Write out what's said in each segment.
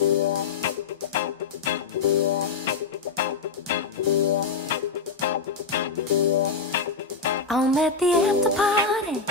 I'm at the after party.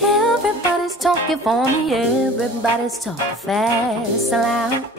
Everybody's talking for me. Everybody's talking fast and loud.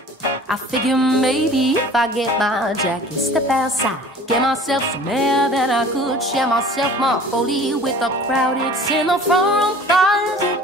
I figure maybe if I get my jacket, step outside, get myself some air, then I could share myself more fully with the crowd. It's in the front closet.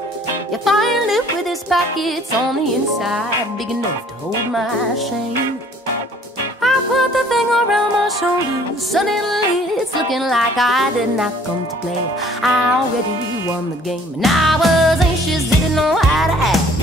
His pockets on the inside, big enough to hold my shame. I put the thing around my shoulders. Suddenly, it's looking like I did not come to play. I already won the game, and I was anxious, didn't know how to act.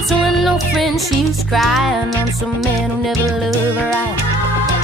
Listening to an old friend. She's crying on some man who never loved her right.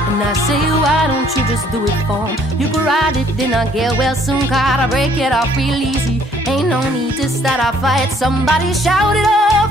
And I say, why don't you just do it for him? You could ride it, then I get well soon. Gotta break it off real easy. Ain't no need to start a fight. Somebody shout it up.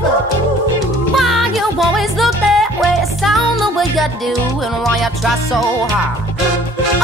Why you always look that way? Sound the way you do, and why you try so hard.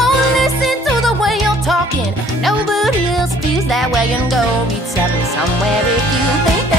Oh, listen to the way you're talking. Nobody else feels that way. And go be me somewhere if you think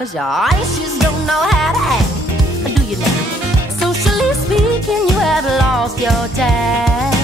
Cause your anxious don't know how to act. Do you know? Socially speaking, you have lost your tact.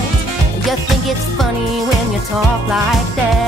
You think it's funny when you talk like that.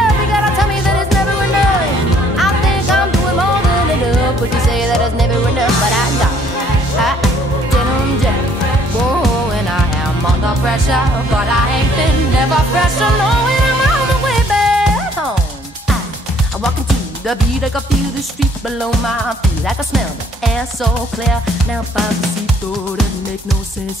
Pressure, but I ain't been never fresher. No, when I'm on the way back home. Ah, I, I walk into the beat, I can feel the street below my feet. Like I can smell the air so clear. Now by the seat, though, doesn't make no sense.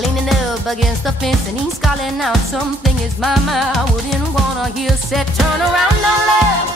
Leaning up against the fence and he's calling out something is my mind. I wouldn't wanna hear said turn around now love.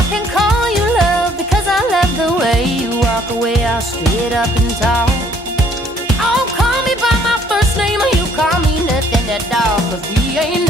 I can call you love because I love the way you walk away all straight up and tall. Ain't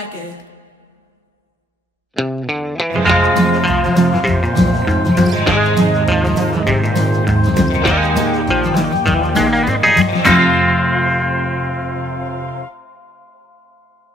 jacket.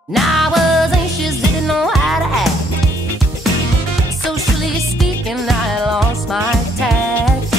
Now I was anxious, didn't know how to act. Socially speaking, I lost my tact.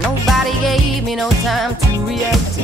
Nobody gave me no time to react.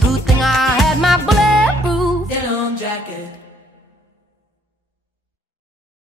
Good thing I had my bulletproof Denim jacket.